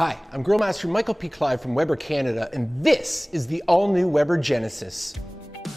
Hi, I'm Grillmaster Michael P. Clive from Weber Canada, and this is the all-new Weber Genesis.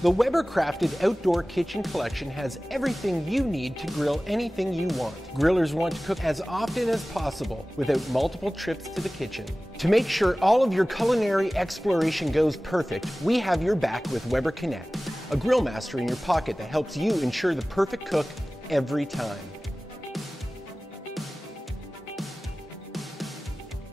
The Weber Crafted Outdoor Kitchen Collection has everything you need to grill anything you want. Grillers want to cook as often as possible without multiple trips to the kitchen. To make sure all of your culinary exploration goes perfect, we have your back with Weber Connect, a grill master in your pocket that helps you ensure the perfect cook every time.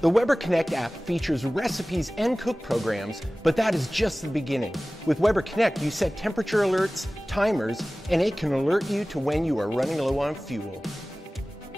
The Weber Connect app features recipes and cook programs, but that is just the beginning. With Weber Connect, you set temperature alerts, timers, and it can alert you to when you are running low on fuel.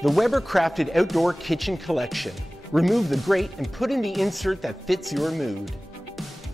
The Weber Crafted Outdoor Kitchen Collection. Remove the grate and put in the insert that fits your mood.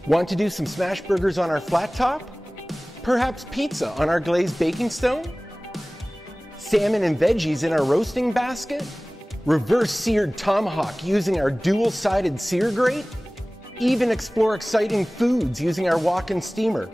Want to do some smash burgers on our flat top? Perhaps pizza on our glazed baking stone? Salmon and veggies in our roasting basket? Reverse seared tomahawk using our dual-sided sear grate, even explore exciting foods using our wok and steamer,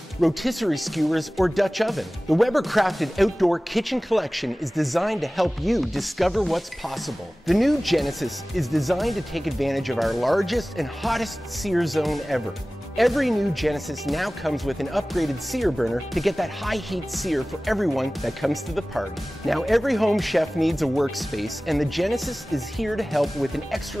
rotisserie skewers, or Dutch oven. The Weber Crafted Outdoor Kitchen Collection is designed to help you discover what's possible. The new Genesis is designed to take advantage of our largest and hottest sear zone ever. Every new Genesis now comes with an upgraded sear burner to get that high heat sear for everyone that comes to the party. Now every home chef needs a workspace and the Genesis is here to help with an extra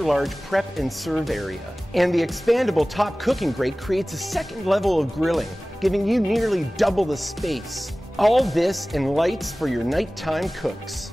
large prep and serve area. And the expandable top cooking grate creates a second level of grilling, giving you nearly double the space. All this and lights for your nighttime cooks.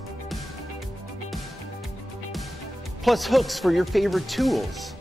Plus hooks for your favorite tools.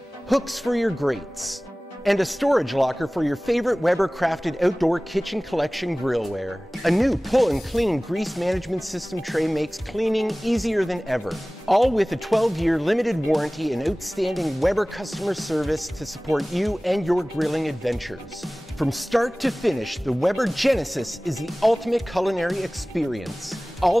Hooks for your grates and a storage locker for your favorite Weber crafted outdoor kitchen collection grillware. A new pull and clean grease management system tray makes cleaning easier than ever. All with a 12-year limited warranty and outstanding Weber customer service to support you and your grilling adventures. From start to finish, the Weber Genesis is the ultimate culinary experience, all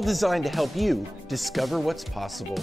designed to help you discover what's possible.